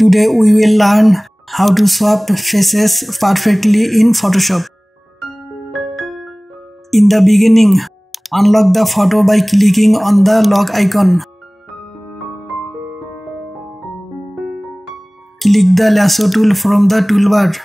Today we will learn how to swap faces perfectly in Photoshop. In the beginning, unlock the photo by clicking on the lock icon. Click the lasso tool from the toolbar.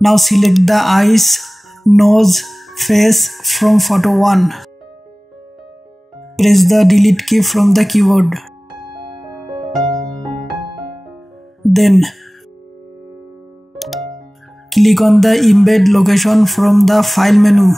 Now select the eyes, nose, face from photo 1. Press the delete key from the keyboard. Then click on the embed location from the file menu.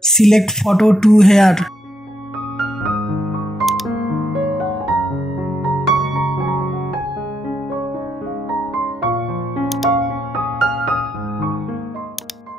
Select photo 2 here.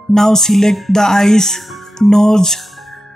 Now select the eyes, nose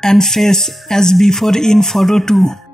and face as before in photo 2.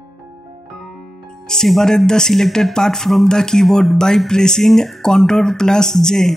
Separate the selected part from the keyboard by pressing Ctrl plus J.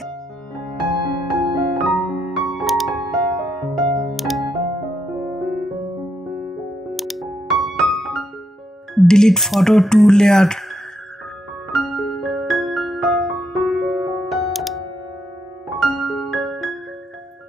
Delete photo 2 layer.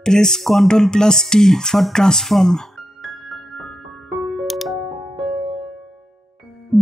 Press Ctrl plus T for transform.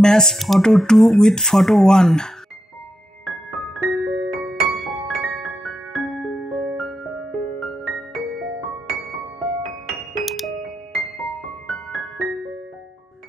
Match photo 2 with photo 1.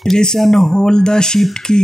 Press and hold the shift key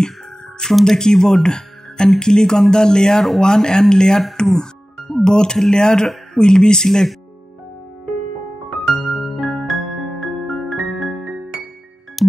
from the keyboard and click on the layer 1 and layer 2. Both layer will be selected.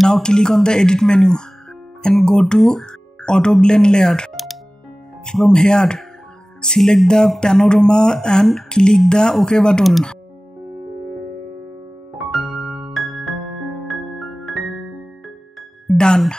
Now click on the edit menu and go to auto blend layer. From here, select the panorama and click the OK button. Done.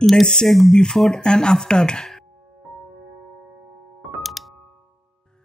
Let's check before and after.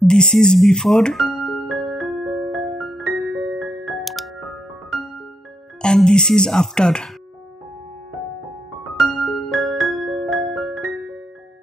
This is before and this is after.